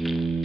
Mm-hmm.